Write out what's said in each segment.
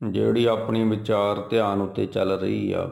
ਜਿਹੜੀ ਆਪਣੀ ਵਿਚਾਰ ਧਿਆਨ ਉੱਤੇ ਚੱਲ ਰਹੀ ਆ,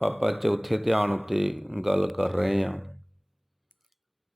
ਆਪਾਂ ਚੌਥੇ ਧਿਆਨ ਉੱਤੇ ਗੱਲ ਕਰ ਰਹੇ ਹਾਂ।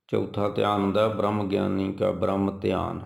ਚੌਥਾ ਧਿਆਨ ਹੁੰਦਾ ਬ੍ਰਹਮ ਗਿਆਨੀ ਕਾ ਬ੍ਰਹਮ ਧਿਆਨ।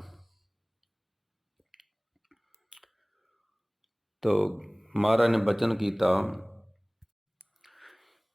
ਤੋ ਮਹਾਰਾਜ ਨੇ ਬਚਨ ਕੀਤਾ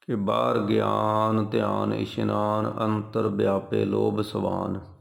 ਕਿ ਬਾਹਰ ਗਿਆਨ ਧਿਆਨ ਇਸ਼ਨਾਨ ਅੰਤਰ ਵਿਆਪੇ ਲੋਭ ਸਵਾਨ।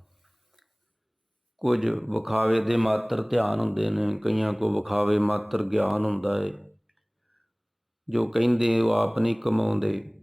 ਕੁਝ ਵਿਖਾਵੇ ਦੇ ਮਾਤਰ ਧਿਆਨ ਹੁੰਦੇ ਨੇ, ਕਈਆਂ ਕੋਲ ਵਿਖਾਵੇ ਮਾਤਰ ਗਿਆਨ ਹੁੰਦਾ ਹੈ ਜੋ ਕਹਿੰਦੇ ਉਹ ਆਪ ਨਹੀਂ ਕਮਾਉਂਦੇ,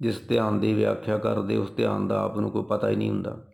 ਜਿਸ ਧਿਆਨ ਦੀ ਵਿਆਖਿਆ ਕਰਦੇ, ਉਸ ਧਿਆਨ ਦਾ ਆਪ ਨੂੰ ਕੋਈ ਪਤਾ ਹੀ ਨਹੀਂ ਹੁੰਦਾ।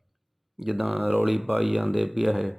ਜਿੱਦਾਂ ਰੌਲੀ ਪਾਈ ਜਾਂਦੇ ਪਿਆ ਇਹ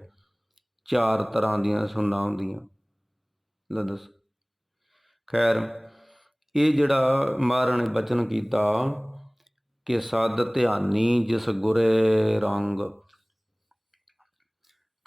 ਚਾਰ ਤਰ੍ਹਾਂ ਦੀਆਂ ਸੁਣਨਾ ਹੁੰਦੀਆਂ। ਲੈ ਦੱਸ। ਖੈਰ, ਇਹ ਜਿਹੜਾ ਮਹਾਰਾਣੇ ਨੇ ਬਚਨ ਕੀਤਾ ਕਿ ਸਦ ਧਿਆਨੀ ਜਿਸ ਗੁਰੇ ਰੰਗ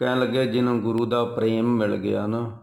ਕਹਿਣ ਲੱਗੇ ਜਿਹਨੂੰ ਗੁਰੂ ਦਾ ਪ੍ਰੇਮ ਮਿਲ ਗਿਆ ਨਾ,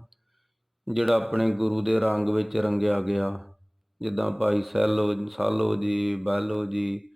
ਜਿਹੜਾ ਆਪਣੇ ਗੁਰੂ ਦੇ ਰੰਗ ਵਿੱਚ ਰੰਗਿਆ ਗਿਆ, ਜਿੱਦਾਂ ਭਾਈ ਸੈਲੋ ਸਾਲੋ ਜੀ, ਬਾਲੋ ਜੀ,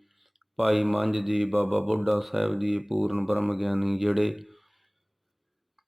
ਭਾਈ ਮੰਝ ਜੀ, ਬਾਬਾ ਬੁੱਢਾ ਸਾਹਿਬ ਜੀ, ਪੂਰਨ ਬ੍ਰਹਮ ਗਿਆਨੀ ਜਿਹੜੇ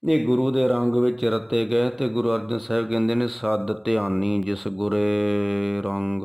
ਇਹ ਗੁਰੂ ਦੇ ਰੰਗ ਵਿੱਚ ਰਤੇ ਗਏ ਤੇ ਗੁਰੂ ਅਰਜਨ ਸਾਹਿਬ ਕਹਿੰਦੇ ਨੇ, ਸਦ ਧਿਆਨੀ ਜਿਸ ਗੁਰੇ ਰੰਗ,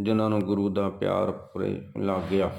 ਜਿਨ੍ਹਾਂ ਨੂੰ ਗੁਰੂ ਦਾ ਪਿਆਰ ਪੂਰੇ ਲੱਗ ਗਿਆ।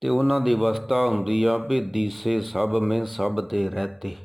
ਅਤੇ ਉਹਨਾਂ ਦੀ ਅਵਸਥਾ ਹੁੰਦੀ ਆ ਵੀ ਦੀਸੇ ਸਭ ਮੈਂ ਸਭ ਤੇ ਰਹਤੇ।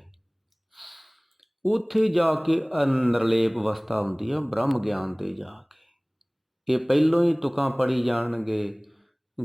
ਉੱਥੇ ਜਾ ਕੇ ਅਨਰਲੇਪ ਅਵਸਥਾ ਹੁੰਦੀ ਆ ਬ੍ਰਹਮ ਗਿਆਨ ਤੇ ਜਾ ਕੇ। ਇਹ ਪਹਿਲੋਂ ਹੀ ਤੁਕਾਂ ਪੜੀ ਜਾਣਗੇ।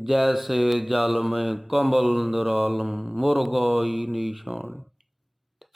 ਜੈਸੇ ਜਲ ਮੈਂ ਕੰਬਲ ਨਰਾਲਮ ਮੁਰਗਾਈ ਨਿਸ਼ਾਨ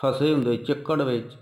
ਫਸੇ ਹੁੰਦੇ ਚਿੱਕੜ ਵਿੱਚ,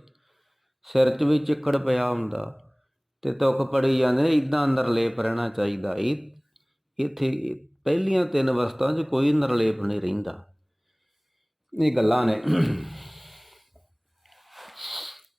ਸਿਰ 'ਚ ਵੀ ਚਿੱਕੜ ਪਿਆ ਹੁੰਦਾ। ਤੇ ਤੁਕ ਪੜੀ ਜਾਂਦੇ ਇਦਾਂ ਨਿਰਲੇਪ ਰਹਿਣਾ ਚਾਹੀਦਾ। ਇਹ, ਇੱਥੇ ਪਹਿਲੀਆਂ ਤਿੰਨ ਅਵਸਥਾ 'ਚ ਕੋਈ ਨਿਰਲੇਪ ਨਹੀਂ ਰਹਿੰਦਾ। ਇਹ ਗੱਲਾਂ ਨੇ।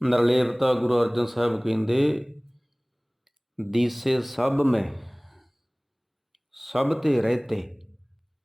ਨਰਲੇਪਤਾ ਗੁਰੂ ਅਰਜਨ ਸਾਹਿਬ ਕਹਿੰਦੇ, ਦੀਸੇ ਸਭ ਮੈਂ, ਸਭ ਤੇ ਰਹਤੇ,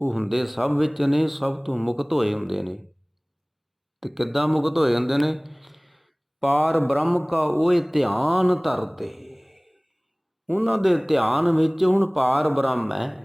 ਉਹ ਹੁੰਦੇ ਸਭ ਵਿੱਚ ਨੇ, ਸਭ ਤੋਂ ਮੁਕਤ ਹੋਏ ਹੁੰਦੇ ਨੇ। ਤੇ ਕਿੱਦਾਂ ਮੁਕਤ ਹੋਏ ਹੁੰਦੇ ਨੇ? ਪਾਰ ਬ੍ਰਹਮ ਕਾ ਉਹ ਧਿਆਨ ਧਰਤੇ। ਉਹਨਾਂ ਦੇ ਧਿਆਨ ਵਿੱਚ ਹੁਣ ਪਾਰ ਬ੍ਰਹਮ ਹੈ।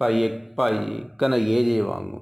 ਭਾਈ ਇੱਕ ਭਾਈ ਕਨਈਏ ਜੀ ਵਾਂਗੂ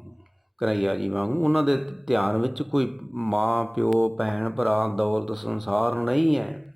ਕਨਈਆ ਜੀ ਵਾਂਗੂ, ਉਹਨਾਂ ਦੇ ਧਿਆਨ ਵਿੱਚ ਕੋਈ ਮਾਂ, ਪਿਓ, ਭੈਣ, ਭਰਾ, ਦੌਲਤ ਸੰਸਾਰ ਨਹੀਂ ਹੈ।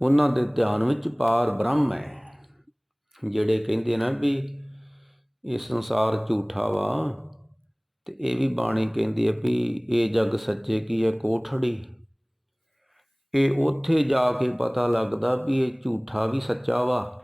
ਉਹਨਾਂ ਦੇ ਧਿਆਨ ਵਿੱਚ ਪਾਰ ਬ੍ਰਹਮ ਹੈ, ਜਿਹੜੇ ਕਹਿੰਦੇ ਨਾ ਵੀ ਇਹ ਸੰਸਾਰ ਝੂਠਾ ਵਾ, ਤੇ ਇਹ ਵੀ ਬਾਣੀ ਕਹਿੰਦੀ ਹੈ ਵੀ ਇਹ ਜੱਗ ਸੱਚੇ ਕੀ ਹੈ ਕੋਠੜੀ? ਇਹ ਉੱਥੇ ਜਾ ਕੇ ਪਤਾ ਲੱਗਦਾ ਵੀ ਇਹ ਝੂਠਾ ਵੀ ਸੱਚਾ ਵਾ।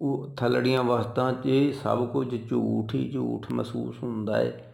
ਉਹ ਥਲੜੀਆਂ ਵਸਤਾਂ 'ਚ ਸਭ ਕੁਝ ਝੂਠ ਹੀ ਝੂਠ ਮਹਿਸੂਸ ਹੁੰਦਾ ਹੈ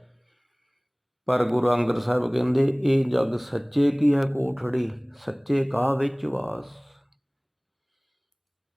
ਪਰ ਗੁਰੂ ਅੰਗਦ ਸਾਹਿਬ ਕਹਿੰਦੇ, ਇਹ ਜਗ ਸੱਚੇ ਕੀ ਹੈ ਕੋਠੜੀ? ਸੱਚੇ ਕਾ ਵਿੱਚ ਵਾਸ?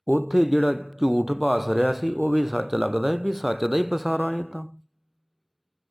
ਉੱਥੇ ਜਿਹੜਾ ਝੂਠ ਭਾਸ ਰਿਹਾ ਸੀ, ਉਹ ਵੀ ਸੱਚ ਲੱਗਦਾ ਹੈ ਵੀ ਸੱਚ ਦਾ ਹੀ ਪਸਾਰਾ ਇਹ ਤਾਂ।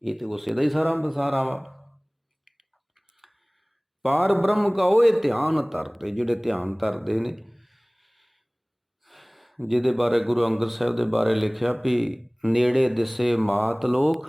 ਇਹ ਤੇ ਉਸੇ ਦਾ ਹੀ ਸਾਰਾ ਪਸਾਰਾ ਵਾ। ਪਾਰ ਬ੍ਰਹਮ ਕਾ ਉਹ ਇਹ ਧਿਆਨ ਧਰਦੇ ਜਿਹੜੇ ਧਿਆਨ ਧਰਦੇ ਨੇ। ਜਿਹਦੇ ਬਾਰੇ ਗੁਰੂ ਅੰਗਦ ਸਾਹਿਬ ਦੇ ਬਾਰੇ ਲਿਖਿਆ ਵੀ ਨੇੜੇ ਦਿਸੇ ਮਾਤ ਲੋਕ,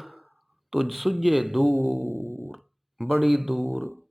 ਤੁਝ ਸੁਝੇ ਦੂਰ, ਬੜੀ ਦੂਰ।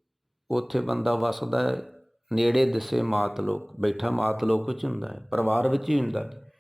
ਉੱਥੇ ਬੰਦਾ ਵਸਦਾ ਹੈ, ਨੇੜੇ ਦਿਸੇ ਮਾਤ ਲੋਕ, ਬੈਠਾ ਮਾਤ ਲੋਕ ਵਿੱਚ ਹੁੰਦਾ ਹੈ, ਪਰਿਵਾਰ ਵਿੱਚ ਹੀ ਹੁੰਦਾ ਹੈ।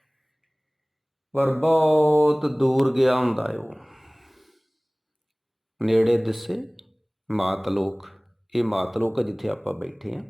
ਪਰ ਬਹੁਤ ਦੂਰ ਗਿਆ ਹੁੰਦਾ ਹੈ ਉਹ। ਨੇੜੇ ਦਿਸੇ ਮਾਤ ਲੋਕ। ਇਹ ਮਾਤ ਲੋਕ ਹੈ ਜਿੱਥੇ ਆਪਾਂ ਬੈਠੇ ਆ।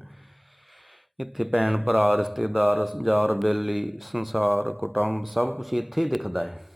ਇੱਥੇ ਭੈਣ ਭਰਾ, ਰਿਸ਼ਤੇਦਾਰ ਯਾਰ ਬੇਲੀ, ਸੰਸਾਰ, ਕੁਟੰਬ ਸਭ ਕੁਝ ਇੱਥੇ ਹੀ ਦਿਖਦਾ ਹੈ।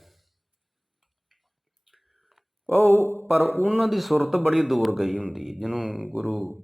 ਉਹ, ਪਰ ਉਹਨਾਂ ਦੀ ਸੁਰਤ ਬੜੀ ਦੂਰ ਗਈ ਹੁੰਦੀ ਜਿਹਨੂੰ ਗੁਰੂ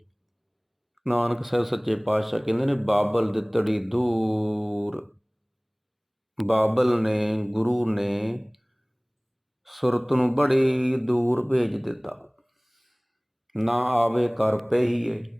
ਨਾਨਕ ਸਾਹਿਬ ਸੱਚੇ ਪਾਤਸ਼ਾਹ ਕਹਿੰਦੇ ਨੇ, ਬਾਬਲ ਦਿੱਤੜੀ ਦੂਰ। ਬਾਬਲ ਨੇ, ਗੁਰੂ ਨੇ ਸੁਰਤ ਨੂੰ ਬੜੀ ਦੂਰ ਭੇਜ ਦਿੱਤਾ। ਨਾ ਆਵੇ ਕਰ ਪਈਏ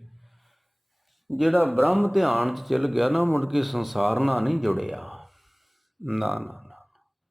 ਜਿਹੜਾ ਬ੍ਰਹਮ ਧਿਆਨ ਚ ਚਲ ਗਿਆ ਨਾ, ਮੁੜ ਕੇ ਸੰਸਾਰ ਨਾਲ ਨਹੀਂ ਜੁੜਿਆ। ਨਾ ਨਾ ਨਾ।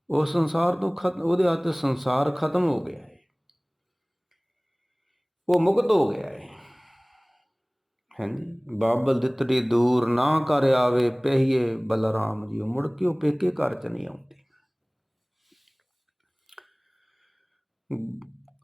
ਉਹ ਸੰਸਾਰ ਤੋਂ ਖਤਮ ਉਹਦੇ ਹੱਥ ਸੰਸਾਰ ਖਤਮ ਹੋ ਗਿਆ ਹੈ ਉਹ ਮੁਕਤ ਹੋ ਗਿਆ ਹੈ ਹਾਂਜੀ? ਬਾਬਲ ਦਿੱਤੜੀ ਦੂਰ ਨਾ ਕਰ ਆਵੇ ਪਹੀਏ ਬਲਰਾਮ ਜੀ। ਉਹ ਮੁੜ ਕੇ ਉਹ ਪੇਕੇ ਘਰ ਚ ਨਹੀਂ ਆਉਂਦੇ।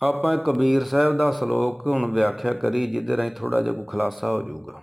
ਆਪਾਂ ਕਬੀਰ ਸਾਹਿਬ ਦਾ ਸ਼ਲੋਕ ਹੁਣ ਵਿਆਖਿਆ ਕਰੀ, ਜਿਹਦੇ ਰਾਹੀਂ ਥੋੜਾ ਜਿਹਾ ਕੋ ਖੁਲਾਸਾ ਹੋ ਜਾਊਗਾ।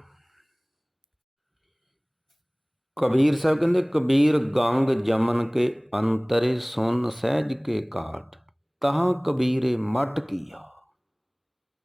ਕਬੀਰ ਸਾਹਿਬ ਕਹਿੰਦੇ, ਕਬੀਰ ਗੰਗ ਜਮਨ ਕੇ ਅੰਤਰੇ ਸੁਨ ਸਹਿਜ ਕੇ ਕਾਟ, ਤਹਾਂ ਕਬੀਰੇ ਮਟ ਕੀਆ।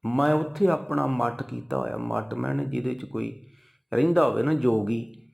ਮੈਂ ਉੱਥੇ ਆਪਣਾ ਮਟ ਕੀਤਾ ਹੋਇਆ, ਮਟ ਮੈਨੇ ਜਿਹਦੇ ਚ ਕੋਈ ਰਹਿੰਦਾ ਹੋਵੇ ਨਾ ਜੋਗੀ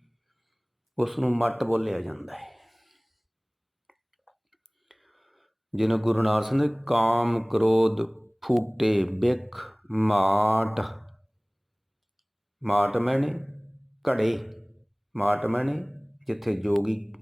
ਉਸ ਨੂੰ ਮਟ ਬੋਲਿਆ ਜਾਂਦਾ ਹੈ। ਜਿਹਨੂੰ ਗੁਰੂ ਨਾਨਕ ਸਿੰਘ ਨੇ ਕਾਮ ਕ੍ਰੋਧ ਫੂਟੇ ਬਿਖ ਮਾਟ। ਮਾਟ ਮਹਿਣੇ ਘੜੇ। ਮਾਟ ਮਹਿਣੇ ਜਿੱਥੇ ਜੋਗੀ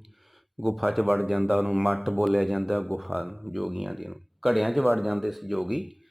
ਗੁਫਾ 'ਚ ਵੜ ਜਾਂਦਾ, ਉਹਨੂੰ ਮੱਟ ਬੋਲਿਆ ਜਾਂਦਾ ਗੁਫਾ ਜੋਗੀਆਂ ਦੀ ਨੂੰ। ਘੜਿਆਂ 'ਚ ਵੜ ਜਾਂਦੇ ਸੀ ਜੋਗੀ।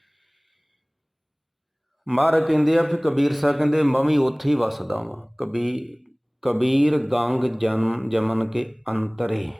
ਮਹਾਰਾਜ ਕਹਿੰਦੇ ਆ, ਫਿਰ ਕਬੀਰ ਸਾਹਿਬ ਕਹਿੰਦੇ, ਮੈਂ ਵੀ ਉੱਥੇ ਹੀ ਵਸਦਾ ਵਾਂ। ਕਬੀਰ ਕਬੀਰ ਗੰਗ ਜਨਮ ਜਮਨ ਕੇ ਅੰਤਰੇ।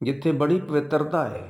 ਜਿੱਥੇ ਬੜੀ ਪਵਿੱਤਰਤਾ ਹੈ,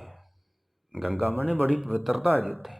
ਗੰਗਾ ਮਨੇ ਬੜੀ ਪਵਿੱਤਰਤਾ ਹੈ ਜਿੱਥੇ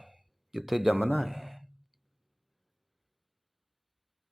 ਜਿੱਥੇ ਜਮਨਾ ਹੈ।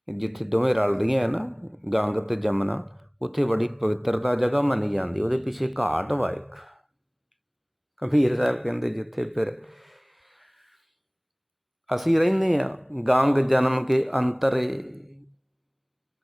ਜਿੱਥੇ ਦੋਵੇਂ ਰਲਦੀਆਂ ਹੈ ਨਾ, ਗੰਗ ਤੇ ਜਮਨਾ, ਉੱਥੇ ਬੜੀ ਪਵਿੱਤਰਤਾ ਜਗ੍ਹਾ ਮੰਨੀ ਜਾਂਦੀ, ਉਹਦੇ ਪਿੱਛੇ ਘਾਟ ਵਾ ਇੱਕ। ਕਬੀਰ ਸਾਹਿਬ ਕਹਿੰਦੇ ਜਿੱਥੇ ਫਿਰ ਅਸੀਂ ਰਹਿੰਦੇ ਆ ਗੰਗ ਜਨਮ ਕੇ ਅੰਤਰੇ,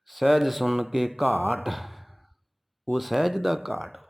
ਸਹਿਜ ਸੁਣ ਕੇ ਘਾਟ, ਉਹ ਸਹਿਜ ਦਾ ਘਾਟ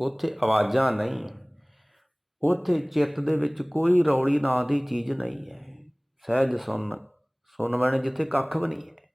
ਉੱਥੇ ਆਵਾਜ਼ਾਂ ਨਹੀਂ। ਉੱਥੇ ਚਿੱਤ ਦੇ ਵਿੱਚ ਕੋਈ ਰੌਲੀ ਨਾਂ ਦੀ ਚੀਜ਼ ਨਹੀਂ ਹੈ। ਸਹਿਜ ਸੁਣ ਸੁਣ ਮੈਨੇ ਜਿੱਥੇ ਕੱਖ ਵੀ ਨਹੀਂ ਹੈ।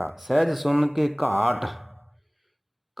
ਹਾਂ, ਸਹਿਜ ਸੁਣ ਕੇ ਘਾਟ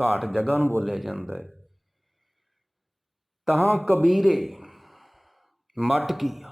ਘਾਟ ਜਗ੍ਹਾ ਨੂੰ ਬੋਲਿਆ ਜਾਂਦਾ ਹੈ। ਤਹਾਂ ਕਬੀਰੇ, ਮਟ ਕੀ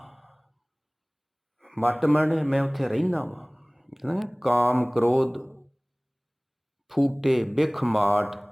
ਮਟ ਮੈਨੇ ਮੈਂ ਉੱਥੇ ਰਹਿਣਾ ਵਾ। ਕਾਮ ਕ੍ਰੋਧ, ਫੂਟੇ, ਬਿਖ ਮਾਟ।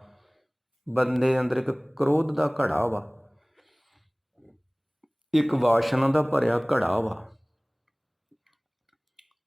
ਬੰਦੇ ਅੰਦਰ ਇੱਕ ਕ੍ਰੋਧ ਦਾ ਘੜਾ ਵਾ। ਇੱਕ ਵਾਸ਼ਨਾ ਦਾ ਭਰਿਆ ਘੜਾ ਵਾ।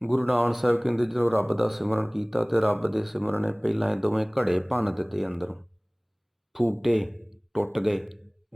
ਗੁਰੂ ਨਾਨਕ ਸਾਹਿਬ ਕਹਿੰਦੇ ਜਦੋਂ ਰੱਬ ਦਾ ਸਿਮਰਨ ਕੀਤਾ ਤੇ ਰੱਬ ਦੇ ਸਿਮਰਨ ਨੇ ਪਹਿਲਾਂ ਇਹ ਦੋਵੇਂ ਘੜੇ ਭੰਨ ਦਿੱਤੇ ਅੰਦਰੋਂ। ਫੂਟੇ, ਟੁੱਟ ਗਏ,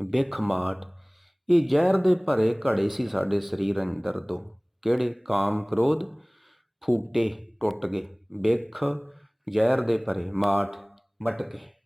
ਬਿਖ ਮਾਟ। ਇਹ ਜ਼ਹਿਰ ਦੇ ਭਰੇ ਘੜੇ ਸੀ ਸਾਡੇ ਸਰੀਰ ਅੰਦਰ ਤੋਂ। ਕਿਹੜੇ? ਕਾਮ ਕ੍ਰੋਧ, ਫੂਟੇ, ਟੁੱਟ ਗਏ, ਬਿਖ, ਜ਼ਹਿਰ ਦੇ ਭਰੇ ਮਾਟ, ਮਟਕੇ।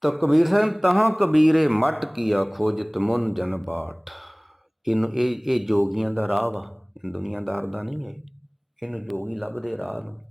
ਤਾਂ ਕਬੀਰ ਸਾਹਿਬ ਤਹਾਂ ਕਬੀਰੇ ਮਟ ਕੀਆ ਖੋਜਤ ਮਨ ਜਨ ਬਾਟ ਇਹਨੂੰ ਇਹ ਇਹ ਜੋਗੀਆਂ ਦਾ ਰਾਹ ਵਾ ਦੁਨੀਆਦਾਰ ਦਾ ਨਹੀਂ ਹੈ। ਇਹਨੂੰ ਜੋਗੀ ਲੱਭਦੇ ਰਾਹ ਨੂੰ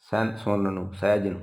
ਸੈਨ ਸੁਣਨ ਨੂੰ, ਸਹਿਜ ਨੂੰ।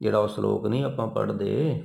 ਜਿਹੜਾ ਉਹ ਸ਼ਲੋਕ ਨਹੀਂ ਆਪਾਂ ਪੜ੍ਹਦੇ,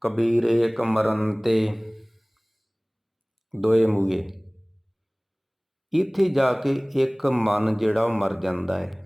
ਕਬੀਰੇ ਏਕ ਮਰਨ ਤੇ ਦੋਏ ਮੂਏ। ਇੱਥੇ ਜਾ ਕੇ ਇੱਕ ਮਨ ਜਿਹੜਾ ਉਹ ਮਰ ਜਾਂਦਾ ਹੈ।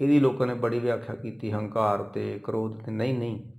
ਇਹਦੀ ਲੋਕਾਂ ਨੇ ਬੜੀ ਵਿਆਖਿਆ ਕੀਤੀ, ਹੰਕਾਰ ਤੇ ਕ੍ਰੋਧ ਤੇ। ਨਹੀਂ ਨਹੀਂ।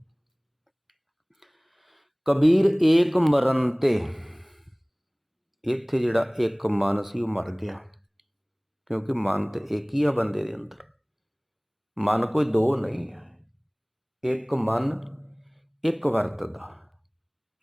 ਕਬੀਰ ਏਕ ਮਰਨ ਤੇ। ਇੱਥੇ ਜਿਹੜਾ ਇੱਕ ਮਨ ਸੀ, ਉਹ ਮਰ ਗਿਆ। ਕਿਉਂਕਿ ਮਨ ਤੇ ਇੱਕ ਹੀ ਆ ਬੰਦੇ ਦੇ ਅੰਦਰ। ਮਨ ਕੋਈ ਦੋ ਨਹੀਂ ਹੈ। ਇੱਕ ਮਨ, ਇੱਕ ਵਰਤਦਾ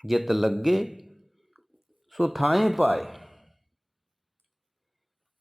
ਜਿਤ ਲੱਗੇ, ਸੋ ਥਾਏ ਪਾਏ।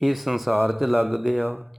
ਇਹ ਸੰਸਾਰ 'ਚ ਲੱਗ ਗਿਆ।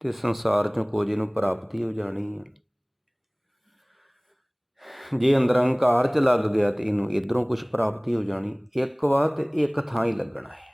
ਤੇ ਸੰਸਾਰ 'ਚੋਂ ਕੁਝ ਨੂੰ ਪ੍ਰਾਪਤੀ ਹੋ ਜਾਣੀ ਹੈ ਜੇ ਅੰਦਰ ਅਹੰਕਾਰ 'ਚ ਲੱਗ ਗਿਆ ਤੇ ਇਹਨੂੰ ਇਧਰੋਂ ਕੁਝ ਪ੍ਰਾਪਤੀ ਹੋ ਜਾਣੀ, ਇੱਕ ਵਾਰ ਤੇ ਇੱਕ ਥਾਂ ਹੀ ਲੱਗਣਾ ਹੈ।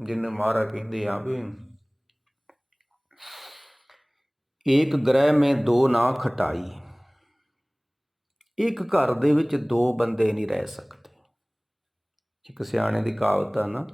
ਜਿੰਨੇ ਮਹਾਰਾ ਕਹਿੰਦੇ ਆ ਵੀ ਇੱਕ ਗ੍ਰਹਿ ਮੇ ਦੋ ਨਾ ਖਟਾਈ। ਇੱਕ ਘਰ ਦੇ ਵਿੱਚ ਦੋ ਬੰਦੇ ਨਹੀਂ ਰਹਿ ਸਕਦੇ। ਇੱਕ ਸਿਆਣੇ ਦੀ ਕਹਾਵਤ ਆ ਨਾ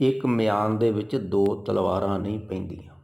ਇੱਕ ਮਿਆਨ ਦੇ ਵਿੱਚ ਦੋ ਤਲਵਾਰਾਂ ਨਹੀਂ ਪੈਂਦੀਆਂ।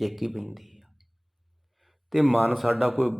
ਇੱਕ ਹੀ ਪੈਂਦੀ ਆ। ਤੇ ਮਨ ਸਾਡਾ ਕੋਈ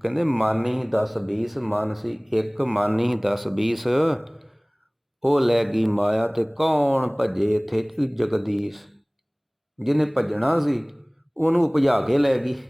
ਕਹਿੰਦੇ ਮਨ ਹੀ 10 20 ਮਨ ਸੀ ਇੱਕ, ਮਨ ਹੀ 10 20 ਉਹ ਲੈ ਗਈ ਮਾਇਆ ਤੇ ਕੌਣ ਭੱਜੇ ਇਥੇ ਜਗਦੀਸ਼? ਜਿਹਨੇ ਭੱਜਣਾ ਸੀ, ਉਹਨੂੰ ਭਜਾ ਕੇ ਲੈ ਗਈ।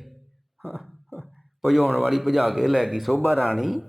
ਭਜਾਉਣ ਵਾਲੀ ਭਜਾ ਕੇ ਲੈ ਗਈ। ਸੋਭਾ ਰਾਣੀ?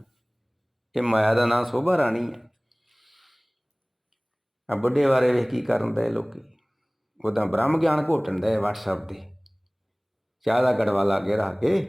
ਇਹ ਮਾਇਆ ਦਾ ਨਾਂ ਸੋਭਾ ਰਾਣੀ ਹੈ ਆ ਬੁੱਢੇ ਬਾਰੇ ਵੇਖ ਕੀ ਕਰਨ ਦੇ ਲੋਕੀ। ਉਹਦਾ ਬ੍ਰਹਮ ਗਿਆਨ ਘੋਟਣ ਦੇ WhatsApp ਤੇ। ਚਾਹ ਦਾ ਗੜਵਾ ਲਾ ਕੇ ਰੱਖ ਕੇ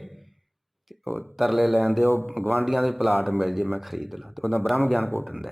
ਤੇ ਉਹ ਤਰਲੇ ਲੈਣ ਦੇ ਉਹ ਗਵਾਂਡੀਆਂ ਦੇ ਪਲਾਟ ਮਿਲ ਜੇ ਮੈਂ ਖਰੀਦ ਲਾਂ ਤੇ ਉਹਦਾ ਬ੍ਰਹਮ ਗਿਆਨ ਘੋਟਣ ਦਾ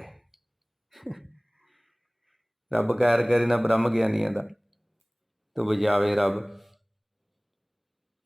ਰੱਬ ਕਹਿਰ ਕਰੇ ਨਾ ਬ੍ਰਹਮ ਗਿਆਨੀਆਂ ਦਾ ਤੋ ਬਜਾਵੇ ਰੱਬ।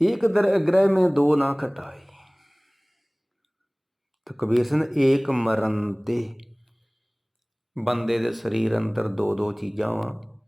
ਇੱਕ ਦਰ ਗ੍ਰਹਿ ਮੇ ਦੋ ਨਾ ਖਟਾਈ। ਤਾਂ ਕਬੀਰ ਸਿੰਘ, ਏਕ ਮਰਨ ਤੇ ਬੰਦੇ ਦੇ ਸਰੀਰ ਅੰਦਰ ਦੋ ਦੋ ਚੀਜ਼ਾਂ ਵਾ,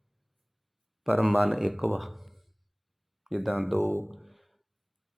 ਪਰ ਮਨ ਇੱਕ ਵਾ। ਜਿੱਦਾਂ ਦੋ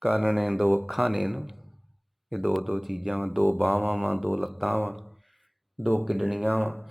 ਕੰਨ ਨੇ, ਦੋ ਅੱਖਾਂ ਨੇ ਨਾ, ਇਹ ਦੋ ਦੋ ਚੀਜ਼ਾਂ ਵਾ, ਦੋ ਬਾਹਾਂ ਵਾ, ਦੋ ਲੱਤਾਂ ਵਾ, ਦੋ ਕਿਡਨੀਆਂ ਵਾ।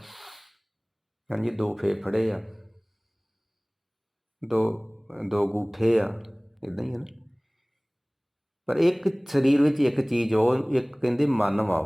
ਹਾਂਜੀ, ਦੋ ਫੇਫੜੇ ਆ, ਦੋ ਦੋ ਗੂਠੇ ਆ ਇਦਾਂ ਹੀ ਹੈ ਨਾ। ਪਰ ਇੱਕ ਸਰੀਰ ਵਿੱਚ ਇੱਕ ਚੀਜ਼, ਉਹ ਇੱਕ ਕਹਿੰਦੇ ਮਨ ਵਾ।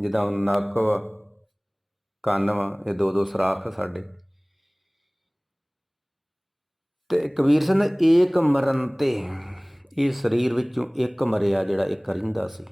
ਜਿੱਦਾਂ ਨੱਕ ਵਾ, ਕੰਨ ਵਾ, ਇਹ ਦੋ ਦੋ ਸਰਾਖ ਆ ਸਾਡੇ। ਤੇ ਕਬੀਰ ਸਿੰਘ ਏਕ ਮਰਨ ਤੇ, ਇਹ ਸਰੀਰ ਵਿੱਚੋਂ ਇੱਕ ਮਰਿਆ ਜਿਹੜਾ ਇੱਕ ਰਹਿੰਦਾ ਸੀ।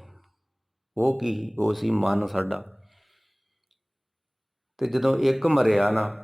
ਉਹ ਕੀ ਉਹ ਸੀ ਮਨ ਸਾਡਾ। ਤੇ ਜਦੋਂ ਇੱਕ ਮਰਿਆ ਨਾ,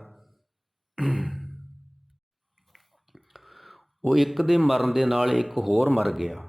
ਉਹ ਇੱਕ ਦੇ ਮਰਨ ਦੇ ਨਾਲ ਇੱਕ ਹੋਰ ਮਰ ਗਿਆ।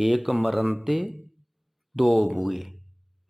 ਏਕ ਮਰਨ ਤੇ ਦੋ ਬੂਏ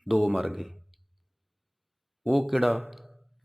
ਦੋ ਮਰ ਗਏ। ਉਹ ਕਿਹੜਾ?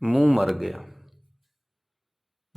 ਮੂੰਹ ਮਰ ਗਿਆ।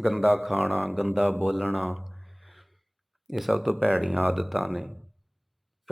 ਗੰਦਾ ਖਾਣਾ, ਗੰਦਾ ਬੋਲਣਾ, ਇਹ ਸਭ ਤੋਂ ਭੈੜੀਆਂ ਆਦਤਾਂ ਨੇ।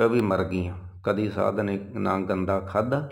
ਇਹ ਵੀ ਮਰ ਗਈਆਂ। ਕਦੀ ਸਾਧ ਨੇ ਨਾ ਗੰਦਾ ਖਾਦਾ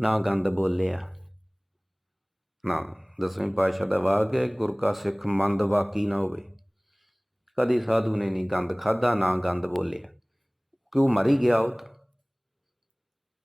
ਨਾ ਗੰਦ ਬੋਲਿਆ। ਨਾ, ਦਸਵੇਂ ਪਾਤਸ਼ਾਹ ਦਾ ਵਾਕ ਹੈ, ਗੁਰ ਕਾ ਸਿੱਖ ਮੰਦ ਵਾਕੀ ਨਾ ਹੋਵੇ। ਕਦੀ ਸਾਧੂ ਨੇ ਨਹੀਂ ਗੰਦ ਖਾਦਾ ਨਾ ਗੰਦ ਬੋਲਿਆ। ਕਿਉਂ ਮਰ ਹੀ ਗਿਆ ਉਹ ਤਾਂ?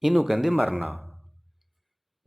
ਇਹਨੂੰ ਕਹਿੰਦੇ ਮਰਨਾ।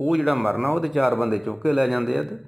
ਉਹ ਜਿਹੜਾ ਮਰਨਾ ਉਹਦੇ ਚਾਰ ਬੰਦੇ ਚੁੱਕ ਕੇ ਲੈ ਜਾਂਦੇ ਆ ਤੇ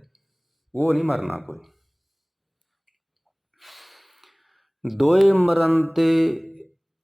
ਉਹ ਨਹੀਂ ਮਰਨਾ ਕੋਈ। ਦੋਏ ਮਰਨ ਤੇ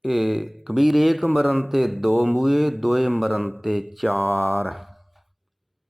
ਇਹ ਕਬੀਰ, ਏਕ ਮਰਨ ਤੇ ਦੋ ਮੂਏ, ਦੋਏ ਮਰਨ ਤੇ ਚਾਰ।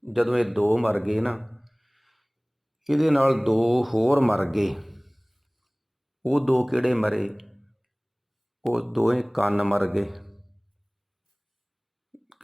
ਜਦੋਂ ਇਹ ਦੋ ਮਰ ਗਏ ਨਾ, ਇਹਦੇ ਨਾਲ ਦੋ ਹੋਰ ਮਰ ਗਏ। ਉਹ ਦੋ ਕਿਹੜੇ ਮਰੇ? ਉਹ ਦੋਏ ਕੰਨ ਮਰ ਗਏ।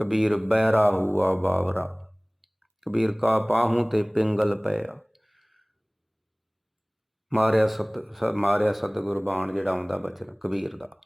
ਕਬੀਰ ਬਹਿਰਾ ਹੁਆ ਬਾਵਰਾ। ਕਬੀਰ ਕਾ ਪਾਹੂ ਤੇ ਪਿੰਗਲ ਪਿਆ। ਮਾਰਿਆ ਸਤ ਮਾਰਿਆ ਸਤਿਗੁਰ ਬਾਣ ਜਿਹੜਾ ਆਉਂਦਾ ਬਚਨ, ਕਬੀਰ ਦਾ।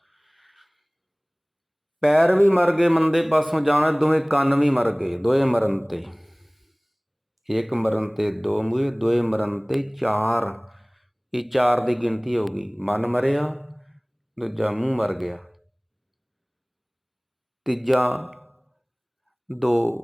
ਪੈਰ ਵੀ ਮਰ ਗਏ, ਮੰਦੇ ਪਾਸੋਂ ਜਾਣਾ, ਦੋਵੇਂ ਕੰਨ ਵੀ ਮਰ ਗਏ, ਦੋਏ ਮਰਨ ਤੇ। ਇੱਕ ਮਰਨ ਤੇ ਦੋ ਮੂਹੇ, ਦੋਏ ਮਰਨ ਤੇ ਚਾਰ। ਇਹ ਚਾਰ ਦੀ ਗਿਣਤੀ ਹੋ ਗਈ। ਮਨ ਮਰਿਆ, ਦੂਜਾ ਮੂੰਹ ਮਰ ਗਿਆ। ਤੀਜਾ ਦੋ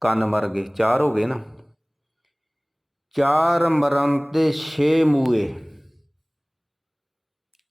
ਕੰਨ ਮਰ ਗਏ ਚਾਰ ਹੋ ਗਏ ਨਾ। ਚਾਰ ਮਰਨ ਤੇ 6 ਮੂਏ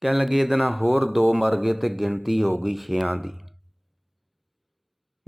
ਕਹਿਣ ਲੱਗੇ ਇਹਦੇ ਨਾਲ ਹੋਰ ਦੋ ਮਰ ਗਏ ਤੇ ਗਿਣਤੀ ਹੋ ਗਈ 6ਾਂ ਦੀ।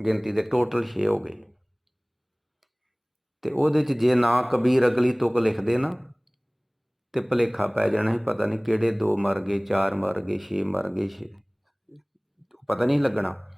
ਗਿਣਤੀ ਦੇ ਟੋਟਲ 6 ਹੋ ਗਏ। ਤੇ ਉਹਦੇ ਚ ਜੇ ਨਾ ਕਬੀਰ ਅਗਲੀ ਤੁਕ ਲਿਖਦੇ ਨਾ, ਤੇ ਭਲੇਖਾ ਪੈ ਜਾਣਾ ਸੀ, ਪਤਾ ਨਹੀਂ ਕਿਹੜੇ ਦੋ ਮਰ ਗਏ ਚਾਰ ਮਰ ਗਏ ਛੇ ਮਰ ਗਏ 6 ਪਤਾ ਨਹੀਂ ਲੱਗਣਾ।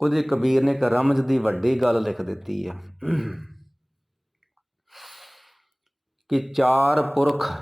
ਉਹਦੇ ਕਬੀਰ ਨੇ ਇੱਕ ਰਮਜ ਦੀ ਵੱਡੀ ਗੱਲ ਲਿਖ ਦਿੱਤੀ ਆ ਕਿ ਚਾਰ ਪੁਰਖ,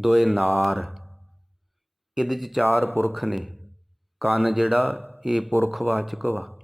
ਦੋਏ ਨਾਰ, ਇਹਦੇ ਚ ਚਾਰ ਪੁਰਖ ਨੇ। ਕੰਨ ਜਿਹੜਾ, ਇਹ ਪੁਰਖਵਾਚਕ ਵਾ।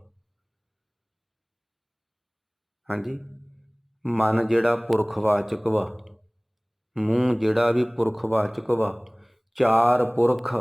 ਹਾਂਜੀ? ਮਨ ਜਿਹੜਾ ਪੁਰਖਵਾਚਕ ਵਾ। ਮੂੰਹ ਜਿਹੜਾ ਵੀ ਪੁਰਖਵਾਚਕ ਵਾ। ਚਾਰ ਪੁਰਖ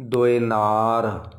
ਦੋਏ ਨਾਰ,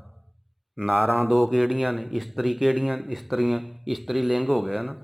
ਨਾਰਾਂ ਦੋ ਕਿਹੜੀਆਂ ਨੇ? ਇਸਤਰੀ ਕਿਹੜੀਆਂ? ਇਸਤਰੀਆਂ, ਇਸਤਰੀ ਲਿੰਗ ਹੋ ਗਿਆ ਨਾ।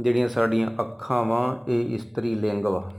ਜਿਹੜੀਆਂ ਸਾਡੀਆਂ ਅੱਖਾਂ ਵਾਂ, ਇਹ ਇਸਤਰੀ ਲਿੰਗ ਵਾ।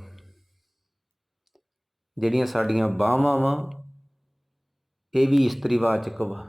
ਜਿਹੜੀਆਂ ਸਾਡੀਆਂ ਬਾਹਾਂ ਵਾਂ, ਇਹ ਵੀ ਇਸਤਰੀਵਾਚਕ ਵਾ।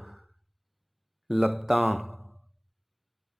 ਲੱਤਾਂ,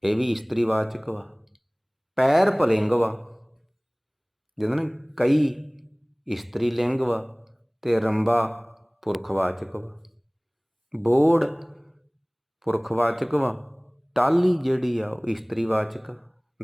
ਇਹ ਵੀ ਇਸਤਰੀਵਾਚਕ ਵਾ। ਪੈਰ ਪਲਿੰਗ ਵਾ। ਜਿਹਨਾਂ ਨੇ ਕਈ ਇਸਤਰੀ ਲਿੰਗ ਵਾ ਤੇ ਰੰਬਾ ਪੁਰਖਵਾਚਕ ਵਾ। ਬੋੜ ਪੁਰਖਵਾਚਕ ਵਾ। ਟਾਲੀ ਜਿਹੜੀ ਆ ਉਹ ਇਸਤਰੀਵਾਚਕ,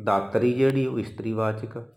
ਦਾਤਰੀ ਜਿਹੜੀ ਉਹ ਇਸਤਰੀਵਾਚਕ।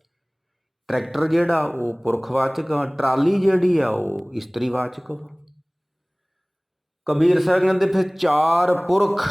ਟਰੈਕਟਰ ਜਿਹੜਾ ਉਹ ਪੁਰਖਵਾਚਕ ਆ ਟਰਾਲੀ ਜਿਹੜੀ ਆ ਉਹ ਇਸਤਰੀਵਾਚਕ ਵਾ। ਕਬੀਰ ਸਾਹਿਬ ਕਹਿੰਦੇ ਫਿਰ ਚਾਰ ਪੁਰਖ,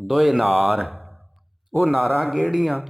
ਦੋਏ ਨਾਰ। ਉਹ ਨਾਰਾਂ ਕਿਹੜੀਆਂ?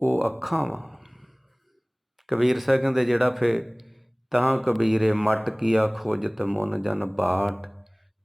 ਉਹ ਅੱਖਾਂ ਵਾ। ਕਬੀਰ ਸਾਹਿਬ ਕਹਿੰਦੇ ਜਿਹੜਾ ਫੇ ਤਾਂ ਕਬੀਰੇ ਮਟ ਕੀਆ ਖੋਜਤ ਮਨ ਜਨ ਬਾਟ।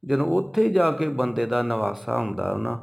ਜਦੋਂ ਉੱਥੇ ਜਾ ਕੇ ਬੰਦੇ ਦਾ ਨਿਵਾਸਾ ਹੁੰਦਾ ਨਾ,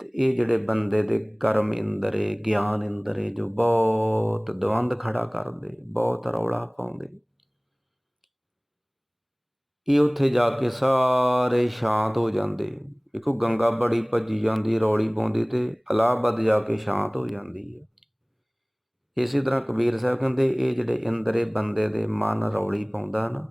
ਤੇ ਇਹ ਜਿਹੜੇ ਬੰਦੇ ਦੇ ਕਰਮ ਇੰਦਰੇ, ਗਿਆਨ ਇੰਦਰੇ, ਜੋ ਬਹੁਤ ਦਵੰਦ ਖੜਾ ਕਰਦੇ, ਬਹੁਤ ਰੌਲਾ ਪਾਉਂਦੇ, ਇਹ ਉੱਥੇ ਜਾ ਕੇ ਸਾਰੇ ਸ਼ਾਂਤ ਹੋ ਜਾਂਦੇ। ਦੇਖੋ ਗੰਗਾ ਬੜੀ ਭੱਜੀ ਜਾਂਦੀ, ਰੌਲੀ ਪਾਉਂਦੀ ਤੇ ਇਲਾਹਾਬਾਦ ਜਾ ਕੇ ਸ਼ਾਂਤ ਹੋ ਜਾਂਦੀ ਹੈ। ਇਸੇ ਤਰ੍ਹਾਂ ਕਬੀਰ ਸਾਹਿਬ ਕਹਿੰਦੇ, ਇਹ ਜਿਹੜੇ ਇੰਦਰੇ ਬੰਦੇ ਦੇ ਮਨ ਰੌਲੀ ਪਾਉਂਦਾ ਨਾ,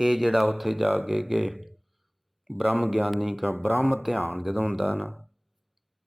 ਇਹ ਜਿਹੜਾ ਉੱਥੇ ਜਾ ਕੇ ਕਿ ਬ੍ਰਹਮ ਗਿਆਨੀ ਕਾ, ਬ੍ਰਹਮ ਧਿਆਨ ਜਦੋਂ ਹੁੰਦਾ ਨਾ,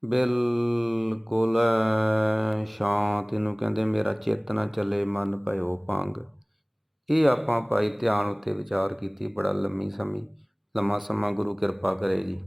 ਬਿਲਕੁਲ ਸ਼ਾਂਤ ਇਹਨੂੰ ਕਹਿੰਦੇ, ਮੇਰਾ ਚੇਤਨਾ ਨਾ ਚੱਲੇ, ਮਨ ਭਇਓ ਭੰਗ। ਇਹ ਆਪਾਂ ਭਾਈ ਧਿਆਨ ਉੱਤੇ ਵਿਚਾਰ ਕੀਤੀ, ਬੜਾ ਲੰਮੀ ਸਮੀ, ਲੰਮਾ ਸਮਾਂ ਗੁਰੂ ਕਿਰਪਾ ਕਰੇ ਜੀ।